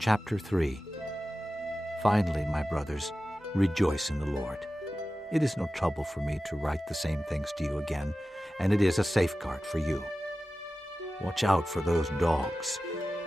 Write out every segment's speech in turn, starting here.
Chapter 3 Finally, my brothers, rejoice in the Lord. It is no trouble for me to write the same things to you again, and it is a safeguard for you. Watch out for those dogs,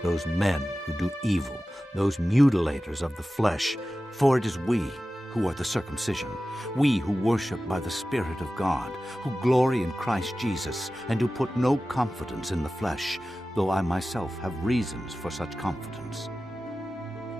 those men who do evil, those mutilators of the flesh, for it is we who are the circumcision, we who worship by the Spirit of God, who glory in Christ Jesus, and who put no confidence in the flesh, though I myself have reasons for such confidence.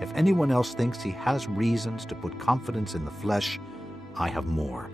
If anyone else thinks he has reasons to put confidence in the flesh, I have more.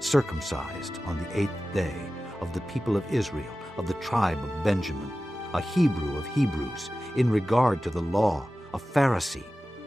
Circumcised on the eighth day, of the people of Israel, of the tribe of Benjamin, a Hebrew of Hebrews, in regard to the law, a Pharisee,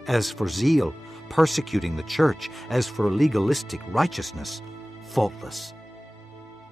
as for zeal, persecuting the church, as for legalistic righteousness, faultless.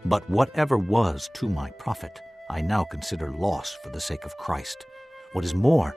But whatever was to my profit, I now consider loss for the sake of Christ. What is more,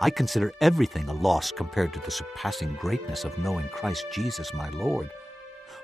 I consider everything a loss compared to the surpassing greatness of knowing Christ Jesus my Lord,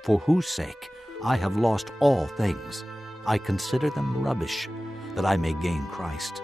for whose sake I have lost all things. I consider them rubbish, that I may gain Christ,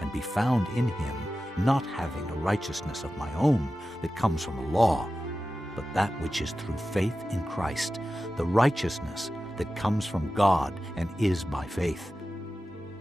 and be found in him, not having a righteousness of my own that comes from the law, but that which is through faith in Christ, the righteousness that comes from God and is by faith.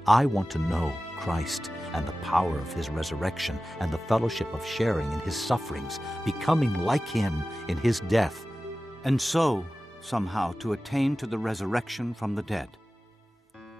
I want to know Christ and the power of his resurrection and the fellowship of sharing in his sufferings, becoming like him in his death, and so, somehow, to attain to the resurrection from the dead.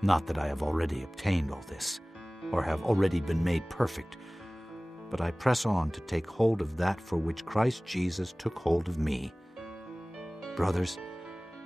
Not that I have already obtained all this, or have already been made perfect, but I press on to take hold of that for which Christ Jesus took hold of me. Brothers,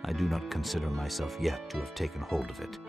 I do not consider myself yet to have taken hold of it,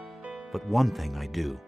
but one thing I do,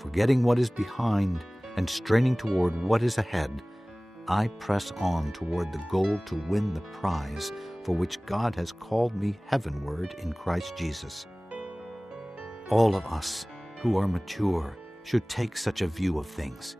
forgetting what is behind and straining toward what is ahead, I press on toward the goal to win the prize for which God has called me heavenward in Christ Jesus. All of us who are mature should take such a view of things.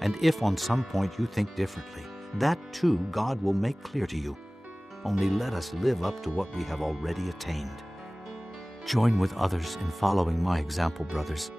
And if on some point you think differently, that too God will make clear to you. Only let us live up to what we have already attained. Join with others in following my example, brothers,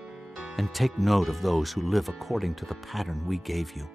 and take note of those who live according to the pattern we gave you.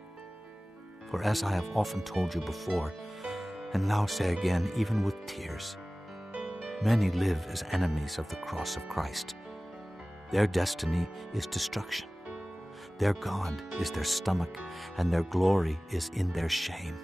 For as I have often told you before, and now say again, even with tears, many live as enemies of the cross of Christ. Their destiny is destruction their God is their stomach, and their glory is in their shame.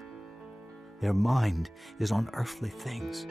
Their mind is on earthly things,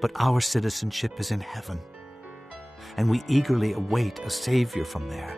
but our citizenship is in heaven, and we eagerly await a Savior from there,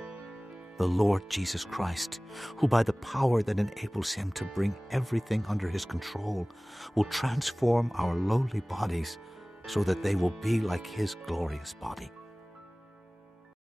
the Lord Jesus Christ, who by the power that enables him to bring everything under his control will transform our lowly bodies so that they will be like his glorious body